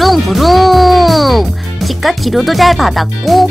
부릉부릉 치과 치료도 잘 받았고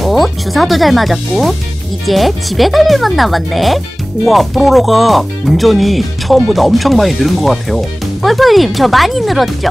어 주사도 잘 맞았고 이제 집에 갈 일만 남았네 우와 뽀로로가 운전이 처음보다 엄청 많이 늘은 것 같아요 꿀꿀님 저 많이 늘었죠?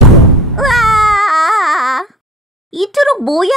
우와 이 트럭 뭐야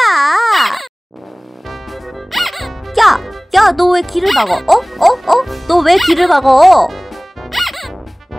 야, 야, 너 왜 길을 막어? 어? 어? 어? 너 왜 길을 막어?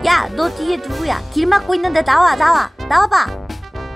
야, 너 뒤에 누구야? 길 막고 있는데 나와, 나와, 나와봐.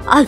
아,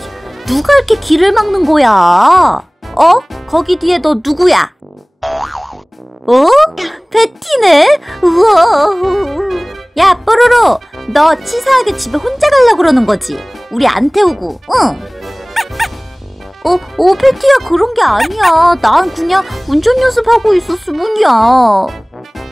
누가 이렇게 길을 막는 거야? 어? 거기 뒤에 너 누구야? 어? 베티네? 우와. 야, 뽀로로, 너 치사하게 집에 혼자 가려고 그러는 거지? 우리 안 태우고, 응? 어, 어, 패티야, 그런 게 아니야. 난 그냥 운전 연습하고 있었을 뿐이야.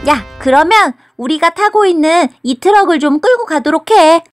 야, 그러면 우리가 타고 있는 이 트럭을 좀 끌고 가도록 해.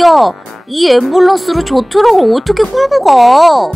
야, 이 앰뷸런스로 저 트럭을 어떻게 끌고 가?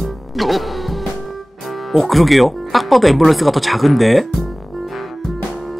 어 그러게요 딱 봐도 앰뷸런스가 더 작은데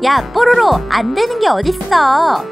야, 뽀로로, 안 되는 게 어딨어.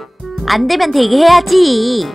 안 되면 되게 해야지.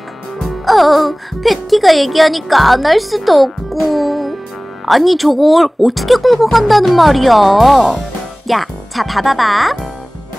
어, 패티가 얘기하니까 안 할 수도 없고. 아니, 저걸 어떻게 끌고 간다는 말이야. 야, 자, 봐봐봐.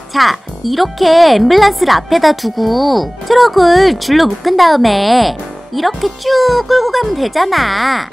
자, 이렇게 앰뷸런스를 앞에다 두고 트럭을 줄로 묶은 다음에 이렇게 쭉 끌고 가면 되잖아.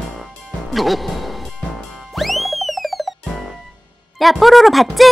야, 뽀로로 봤지?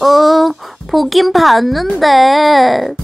어, 보긴 봤는데.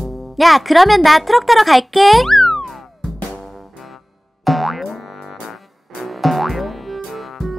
야, 그러면 나 트럭 타러 갈게.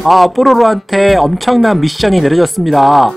아 뽀로로한테 엄청난 미션이 내려졌습니다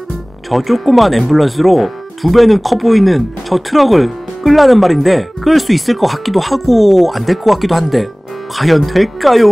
저 조그만 앰뷸런스로 두 배는 커 보이는 저 트럭을 끌라는 말인데 끌 수 있을 것 같기도 하고 안 될 것 같기도 한데 과연 될까요?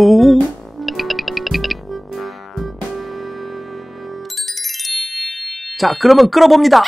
자 그러면 끌어봅니다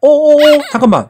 오오오 잠깐만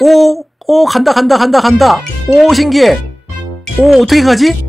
오오 간다 간다 간다 간다 오 신기해 오 어떻게 가지?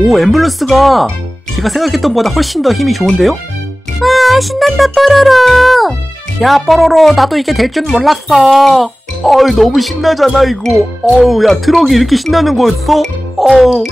오 앰뷸런스가 제가 생각했던 보다 훨씬 더 힘이 좋은데요? 아, 신난다, 뽀로로. 야 뽀로로 나도 이게 될 줄 몰랐어 어이 너무 신나잖아 이거 어우 야 트럭이 이렇게 신나는 거였어? 어우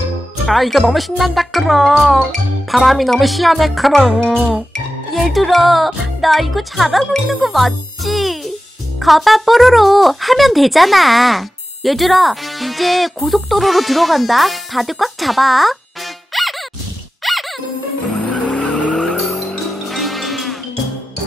아 이거 너무 신난다 크롱 바람이 너무 시원해 크롱 얘들아, 나 이거 잘하고 있는 거 맞지? 거봐, 뽀로로. 하면 되잖아. 얘들아, 이제 고속도로로 들어간다. 다들 꽉 잡아.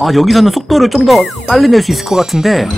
아 여기서는 속도를 좀 더 빨리 낼 수 있을 것 같은데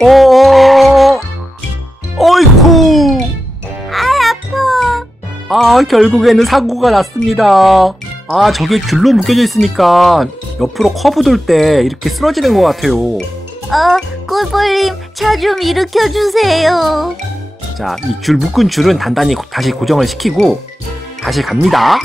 어어어 어이쿠 아파. 아 결국에는 사고가 났습니다 아 저게 줄로 묶여져 있으니까 옆으로 커브 돌 때 이렇게 쓰러지는 것 같아요 어, 꿀벌님, 차 좀 일으켜주세요. 자, 이 줄 묶은 줄은 단단히 고- 다시 고정을 시키고 다시 갑니다.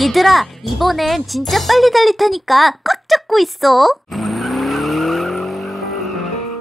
얘들아, 이번엔 진짜 빨리 달릴 테니까 꽉 잡고 있어.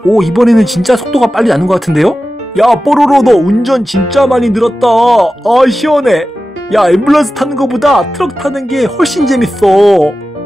오, 이번에는 진짜 속도가 빨리 나는 것 같은데요? 야, 뽀로로 너 운전 진짜 많이 늘었다. 아, 시원해. 야, 앰뷸런스 타는 것보다 트럭 타는 게 훨씬 재밌어.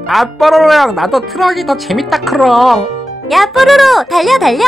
아, 뽀로로 형, 나도 트럭이 더 재밌다, 크롱. 야, 뽀로로, 달려, 달려!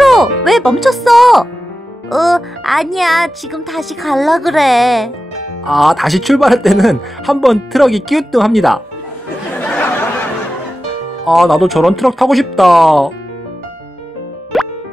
뽀로로, 왜 멈췄어? 어, 아니야. 지금 다시 갈라 그래. 아, 다시 출발할 때는 한번 트럭이 기우뚱합니다. 아, 나도 저런 트럭 타고 싶다.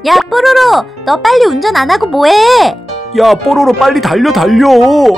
야, 뽀로로, 너 빨리 운전 안 하고 뭐해? 야, 뽀로로 빨리 달려, 달려. 어,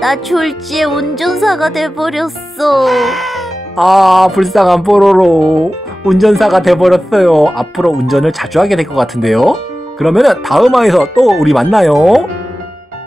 나 졸지에 운전사가 돼버렸어. 아, 불쌍한 뽀로로. 운전사가 돼버렸어요. 앞으로 운전을 자주 하게 될 것 같은데요? 그러면은 다음 화에서 또 우리 만나요.